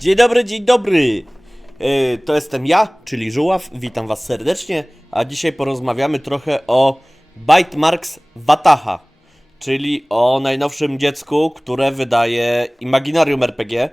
Dzień dobry, dzień dobry! E, To jestem ja, czyli Żuław, witam was serdecznie, a dzisiaj porozmawiamy trochę o Bytemarks Wataha, czyli o najnowszym dziecku, które wydaje Imaginarium RPG,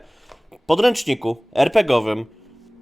podręczniku RPGowym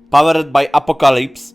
Powered by Apocalypse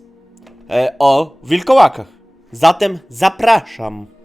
e, o wilkołakach. Zatem zapraszam!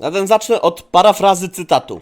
Zatem zacznę od parafrazy cytatu.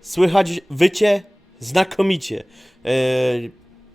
Słychać wycie znakomicie. Yy,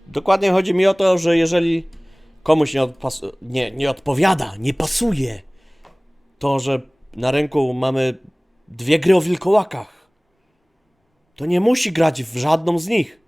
dokładnie chodzi mi o to, że jeżeli komuś nie, nie, nie odpowiada, nie pasuje, to że na rynku mamy dwie gry o wilkołakach, to nie musi grać w żadną z nich,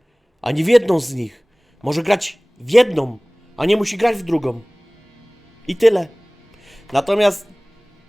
ani w jedną z nich. Może grać w jedną, a nie musi grać w drugą. I tyle. Natomiast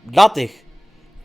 dla tych,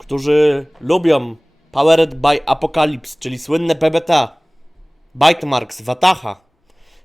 którzy lubią Powered by Apocalypse, czyli słynne PBTA, Bytemarks, Wataha,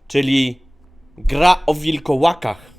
czyli gra o wilkołakach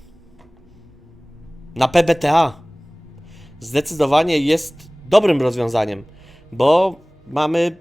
na PBTA, zdecydowanie jest dobrym rozwiązaniem, bo mamy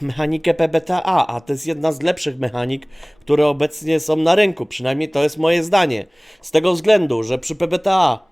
mechanikę PBTA, a to jest jedna z lepszych mechanik, które obecnie są na rynku, przynajmniej to jest moje zdanie. Z tego względu, że przy PBTA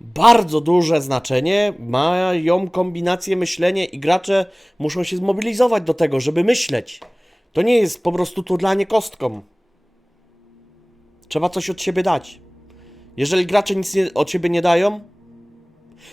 bardzo duże znaczenie mają kombinacje myślenia i gracze muszą się zmobilizować do tego, żeby myśleć. To nie jest po prostu turlanie kostką. Trzeba coś od siebie dać. Jeżeli gracze nic nie, od siebie nie dają,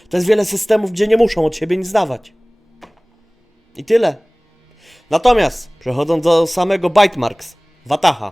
to jest wiele systemów, gdzie nie muszą od siebie nic dawać. I tyle. Natomiast, przechodząc do samego Bytemarks, Wataha,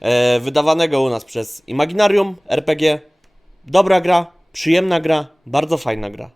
e, wydawanego u nas przez Imaginarium RPG, Dobra gra, przyjemna gra, bardzo fajna gra.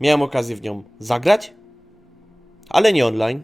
Miałem okazję w nią zagrać, ale nie online,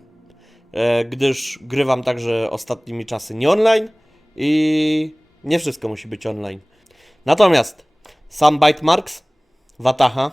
e, gdyż grywam także ostatnimi czasy nie online i nie wszystko musi być online. Natomiast sam Bytemarks, Wataha,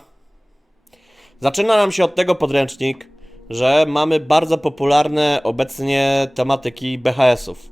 zaczyna nam się od tego podręcznik, że mamy bardzo popularne obecnie tematyki BHS-ów.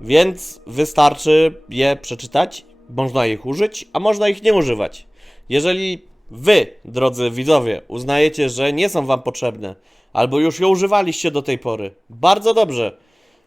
Więc wystarczy je przeczytać, można ich użyć, a można ich nie używać. Jeżeli wy, drodzy widzowie, uznajecie, że nie są wam potrzebne, albo już je używaliście do tej pory, bardzo dobrze,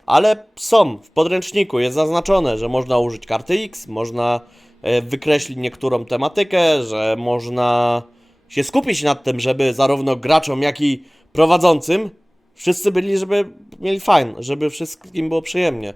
ale są w podręczniku, jest zaznaczone, że można użyć karty X, można e, wykreślić niektórą tematykę, że można się skupić nad tym, żeby zarówno graczom, jak i prowadzącym wszyscy byli, żeby mieli fajn, żeby wszystkim było przyjemnie.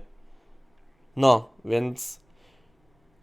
No, więc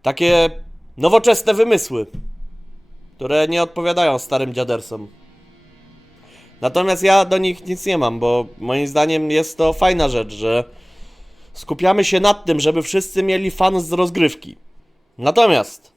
takie nowoczesne wymysły, które nie odpowiadają starym dziadersom. Natomiast ja do nich nic nie mam, bo moim zdaniem jest to fajna rzecz, że skupiamy się nad tym, żeby wszyscy mieli fan z rozgrywki. Natomiast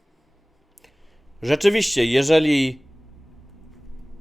rzeczywiście, jeżeli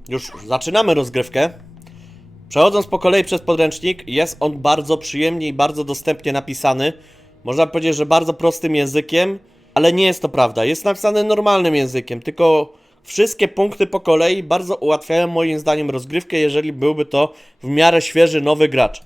już zaczynamy rozgrywkę, przechodząc po kolei przez podręcznik, jest on bardzo przyjemnie i bardzo dostępnie napisany. Można powiedzieć, że bardzo prostym językiem, ale nie jest to prawda. Jest napisane normalnym językiem, tylko wszystkie punkty po kolei bardzo ułatwiają moim zdaniem rozgrywkę, jeżeli byłby to w miarę świeży, nowy gracz.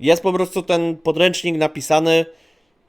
Jest po prostu ten podręcznik napisany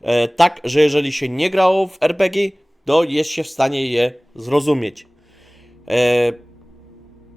e, tak, że jeżeli się nie grało w RPG, to jest się w stanie je zrozumieć. E,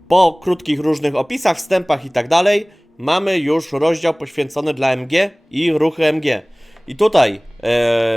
po krótkich różnych opisach, wstępach i tak dalej, mamy już rozdział poświęcony dla MG i ruchy MG. I tutaj e,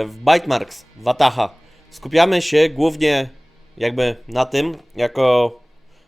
w Bytemarks, Wataha, skupiamy się głównie jakby na tym, jako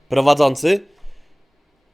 prowadzący,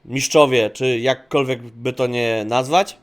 mistrzowie, czy jakkolwiek by to nie nazwać,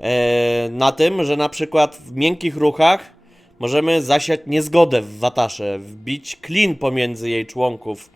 e, na tym, że na przykład w miękkich ruchach możemy zasiać niezgodę w Watasze, wbić klin pomiędzy jej członków,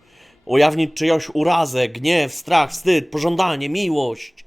ujawnić czyjąś urazę, gniew, strach, wstyd, pożądanie, miłość.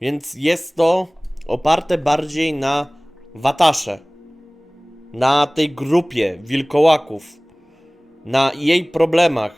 Więc jest to oparte bardziej na Watasze, na tej grupie wilkołaków, na jej problemach,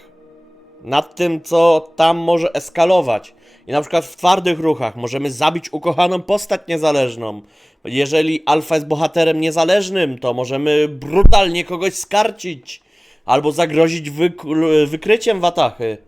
nad tym, co tam może eskalować. I na przykład w twardych ruchach możemy zabić ukochaną postać niezależną. Jeżeli alfa jest bohaterem niezależnym, to możemy brutalnie kogoś skarcić. Albo zagrozić wyk- wykryciem watachy.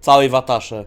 Całej watasze.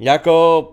Jako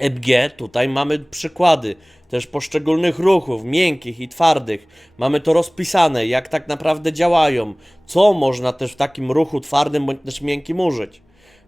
MG tutaj mamy przykłady. Też poszczególnych ruchów, miękkich i twardych. Mamy to rozpisane, jak tak naprawdę działają, co można też w takim ruchu twardym bądź też miękkim użyć.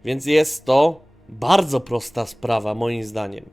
Więc jest to bardzo prosta sprawa, moim zdaniem.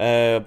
E,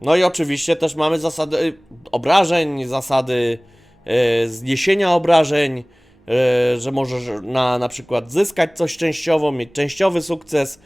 no i oczywiście też mamy zasady obrażeń, zasady e, zniesienia obrażeń, e, że możesz na, na przykład zyskać coś częściowo, mieć częściowy sukces,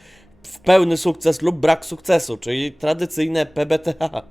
w pełny sukces lub brak sukcesu, czyli tradycyjne PBTA.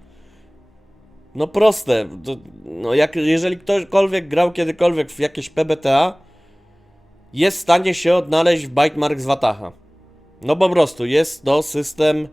No proste. No jak, jeżeli ktokolwiek grał kiedykolwiek w jakieś PBTA, jest w stanie się odnaleźć w Bitemark z Wataha. No po prostu, jest to system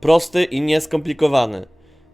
prosty i nieskomplikowany.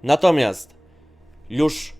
Natomiast już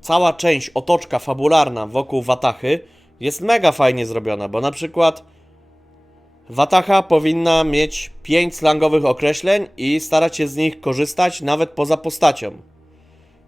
cała część, otoczka fabularna wokół Watachy jest mega fajnie zrobiona, bo na przykład Wataha powinna mieć 5 slangowych określeń i starać się z nich korzystać nawet poza postacią.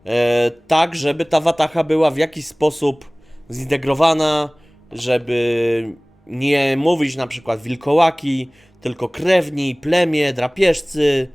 E, tak, żeby ta Wataha była w jakiś sposób zintegrowana, żeby nie mówić na przykład wilkołaki, tylko krewni, plemię, drapieżcy,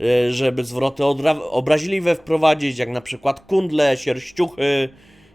e, żeby zwroty obraźliwe wprowadzić, jak na przykład kundle, sierściuchy,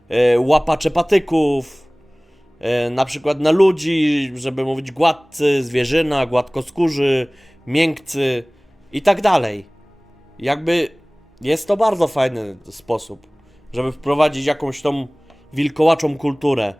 e, łapacze patyków, na przykład na ludzi, żeby mówić gładcy, zwierzyna, gładkoskórzy, miękcy i tak dalej. Jakby jest to bardzo fajny sposób, żeby wprowadzić jakąś tą wilkołaczą kulturę,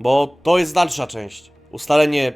bo to jest dalsza część. Ustalenie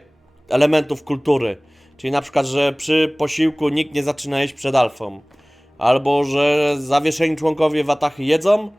elementów kultury, czyli na przykład, że przy posiłku nikt nie zaczyna jeść przed alfą, albo że zawieszeni członkowie watachy jedzą,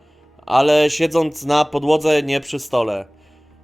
ale siedząc na podłodze nie przy stole.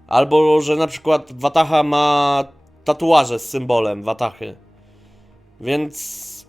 Albo, że na przykład Wataha ma tatuaże z symbolem Watachy. Więc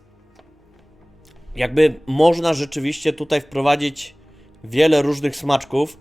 jakby można rzeczywiście tutaj wprowadzić wiele różnych smaczków.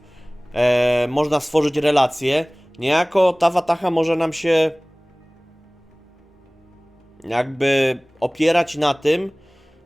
E, można stworzyć relacje. Niejako ta Wataha może nam się jakby opierać na tym,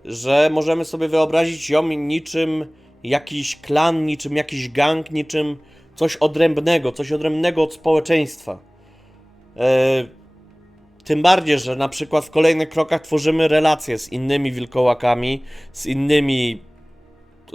że możemy sobie wyobrazić ją niczym jakiś klan, niczym jakiś gang, niczym coś odrębnego, coś odrębnego od społeczeństwa. E, tym bardziej, że na przykład w kolejnych krokach tworzymy relacje z innymi wilkołakami, z innymi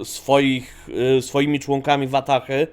swoich, y, swoimi członkami Watachy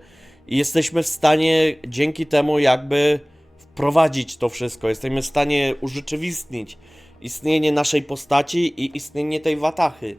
i jesteśmy w stanie dzięki temu jakby wprowadzić to wszystko. Jesteśmy w stanie urzeczywistnić istnienie naszej postaci i istnienie tej Watachy.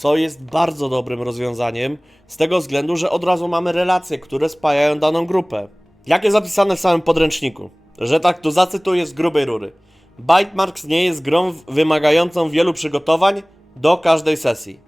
Co jest bardzo dobrym rozwiązaniem, z tego względu, że od razu mamy relacje, które spajają daną grupę. Jak jest zapisane w samym podręczniku? Że tak tu zacytuję z grubej rury. Bitemarks nie jest grą wymagającą wielu przygotowań do każdej sesji.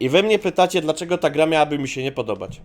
I wy mnie pytacie, dlaczego ta gra miałaby mi się nie podobać.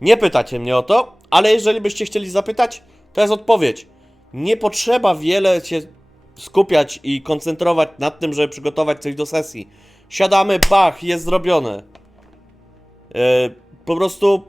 Nie pytacie mnie o to, ale jeżeli byście chcieli zapytać, to jest odpowiedź. Nie potrzeba wiele się skupiać i koncentrować nad tym, żeby przygotować coś do sesji. Siadamy, bach, jest zrobione. E, po prostu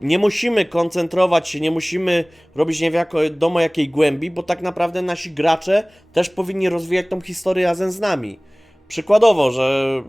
nie musimy koncentrować się, nie musimy robić nie wiadomo jakiej głębi, bo tak naprawdę nasi gracze też powinni rozwijać tą historię razem z nami. Przykładowo, że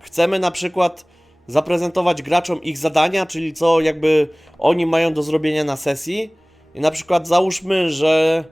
chcemy na przykład zaprezentować graczom ich zadania, czyli co jakby oni mają do zrobienia na sesji. I na przykład załóżmy, że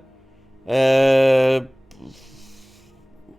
e,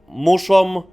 muszą,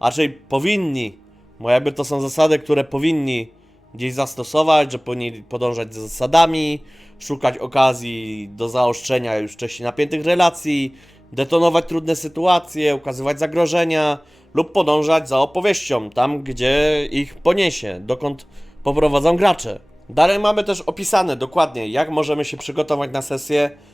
a raczej powinni, bo jakby to są zasady, które powinni gdzieś zastosować, że powinni podążać za zasadami, szukać okazji do zaostrzenia już wcześniej napiętych relacji, detonować trudne sytuacje, ukazywać zagrożenia lub podążać za opowieścią tam, gdzie ich poniesie, dokąd poprowadzą gracze. Dalej mamy też opisane dokładnie, jak możemy się przygotować na sesję,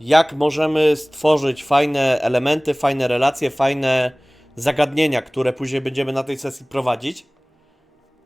jak możemy stworzyć fajne elementy, fajne relacje, fajne zagadnienia, które później będziemy na tej sesji prowadzić.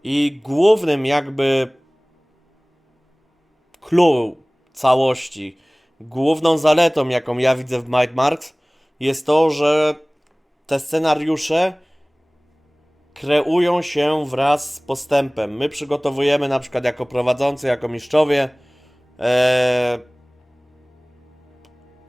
I głównym jakby clue całości, główną zaletą, jaką ja widzę w Might Marks, jest to, że te scenariusze kreują się wraz z postępem. My przygotowujemy na przykład jako prowadzący, jako mistrzowie e,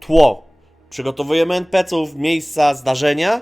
tło. Przygotowujemy NPC-ów, miejsca, zdarzenia,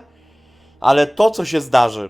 ale to, co się zdarzy,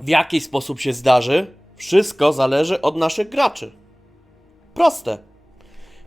w jaki sposób się zdarzy, wszystko zależy od naszych graczy. Proste.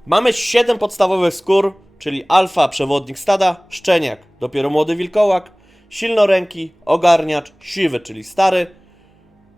Mamy 7 podstawowych skór, czyli alfa, przewodnik stada, szczeniak, dopiero młody wilkołak, silnoręki, ogarniacz, siwy, czyli stary,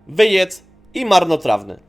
wyjec i marnotrawny.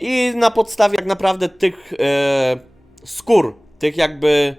I na podstawie tak naprawdę tych e, skór, tych jakby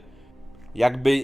jakby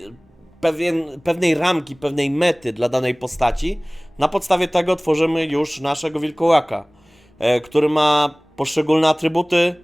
pewien, pewnej ramki, pewnej mety dla danej postaci, na podstawie tego tworzymy już naszego wilkołaka, e, który ma poszczególne atrybuty,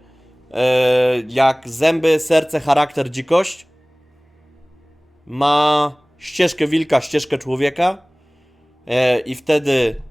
e, jak zęby, serce, charakter, dzikość. Ma ścieżkę wilka, ścieżkę człowieka e, i wtedy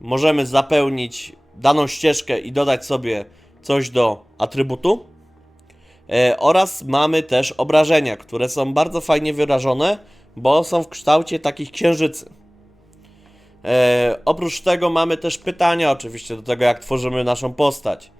możemy zapełnić daną ścieżkę i dodać sobie coś do atrybutu. E, oraz mamy też obrażenia, które są bardzo fajnie wyrażone, bo są w kształcie takich księżycy. E, oprócz tego mamy też pytania oczywiście do tego, jak tworzymy naszą postać.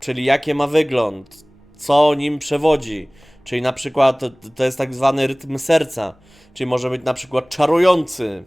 Czyli jaki ma wygląd, co nim przewodzi. Czyli na przykład to jest tak zwany rytm serca. Czyli może być na przykład czarujący,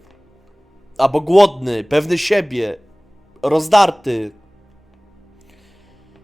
albo głodny, pewny siebie, rozdarty.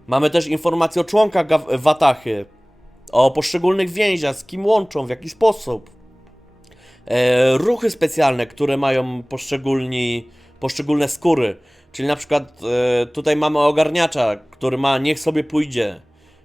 Mamy też informacje o członkach Watachy, o poszczególnych więziach, z kim łączą, w jaki sposób. E, ruchy specjalne, które mają poszczególni, poszczególne skóry. Czyli na przykład e, tutaj mamy ogarniacza, który ma niech sobie pójdzie.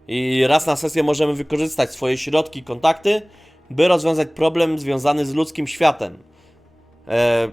I raz na sesję możemy wykorzystać swoje środki, kontakty, by rozwiązać problem związany z ludzkim światem. E,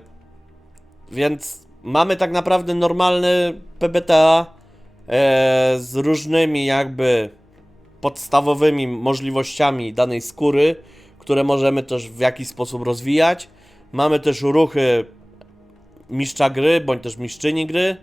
więc mamy tak naprawdę normalny PBTA z różnymi jakby podstawowymi możliwościami danej skóry, które możemy też w jakiś sposób rozwijać. Mamy też ruchy mistrza gry, bądź też mistrzyni gry.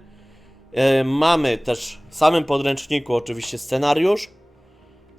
E, mamy też w samym podręczniku oczywiście scenariusz,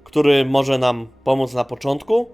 który może nam pomóc na początku.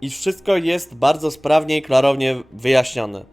I wszystko jest bardzo sprawnie i klarownie wyjaśnione.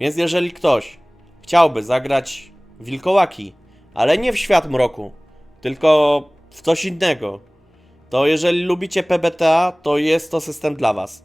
Więc jeżeli ktoś chciałby zagrać wilkołaki, ale nie w świat mroku, tylko w coś innego, to jeżeli lubicie PBTA, to jest to system dla Was.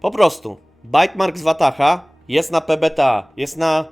Po prostu, Bitemark z Wataha jest na PBTA, jest na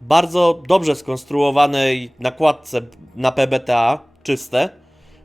bardzo dobrze skonstruowanej nakładce na PBTA, czyste,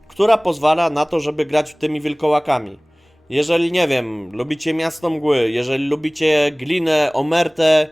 która pozwala na to, żeby grać tymi wilkołakami. Jeżeli, nie wiem, lubicie Miasto Mgły, jeżeli lubicie Glinę, Omertę,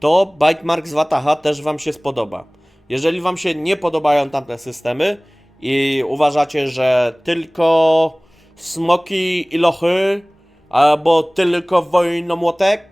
to Bitemark z Wataha też Wam się spodoba. Jeżeli Wam się nie podobają tamte systemy i uważacie, że tylko smoki i lochy, albo tylko wojnomłotek,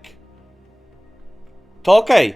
to okej.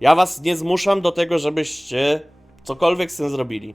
Ja Was nie zmuszam do tego, żebyście cokolwiek z tym zrobili.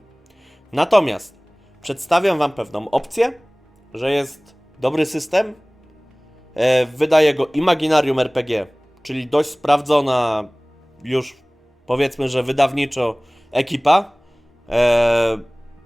Natomiast przedstawiam Wam pewną opcję, że jest dobry system. E, wydaje go Imaginarium RPG, czyli dość sprawdzona już powiedzmy, że wydawniczo ekipa. E,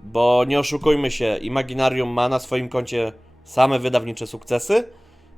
bo nie oszukujmy się, Imaginarium ma na swoim koncie same wydawnicze sukcesy,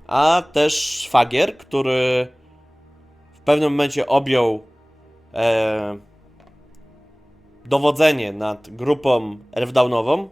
a też Szwagier, który w pewnym momencie objął e, dowodzenie nad grupą Earthdownową,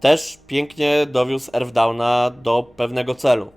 też pięknie dowiózł Earthdowna do pewnego celu.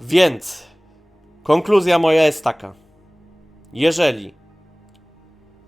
Więc konkluzja moja jest taka. Jeżeli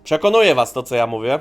przekonuje was to, co ja mówię,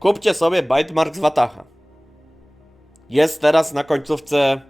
kupcie sobie Bytemark z Wataha. Jest teraz na końcówce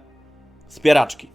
wspieraczki.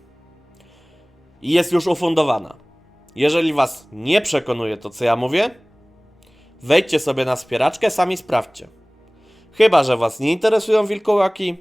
I jest już ufundowana. Jeżeli was nie przekonuje to, co ja mówię, wejdźcie sobie na wspieraczkę, sami sprawdźcie. Chyba, że was nie interesują wilkołaki,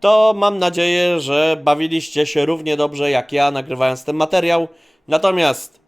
to mam nadzieję, że bawiliście się równie dobrze jak ja, nagrywając ten materiał. Natomiast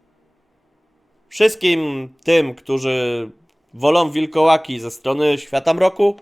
wszystkim tym, którzy wolą wilkołaki ze strony świata mroku,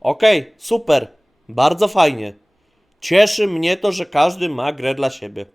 okej, super, bardzo fajnie. Cieszy mnie to, że każdy ma grę dla siebie.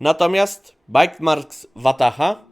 Natomiast Bikemarks Wataha,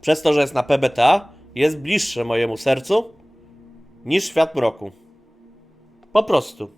przez to, że jest na PBTA, jest bliższe mojemu sercu niż świat mroku. Po prostu.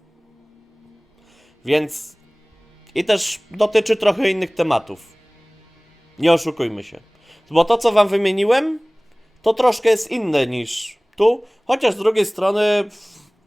Więc. I też dotyczy trochę innych tematów. Nie oszukujmy się. Bo to, co wam wymieniłem, to troszkę jest inne niż tu. Chociaż z drugiej strony,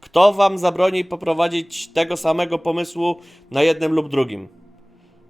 kto wam zabroni poprowadzić tego samego pomysłu na jednym lub drugim?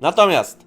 Natomiast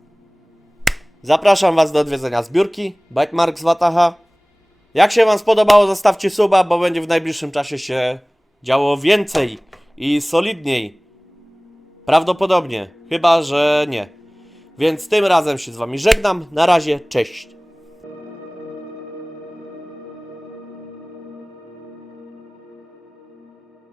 zapraszam was do odwiedzenia zbiórki Bitemark z Wataha. Jak się wam spodobało, zostawcie suba, bo będzie w najbliższym czasie się działo więcej i solidniej. Prawdopodobnie, chyba że nie. Więc tym razem się z Wami żegnam. Na razie, cześć.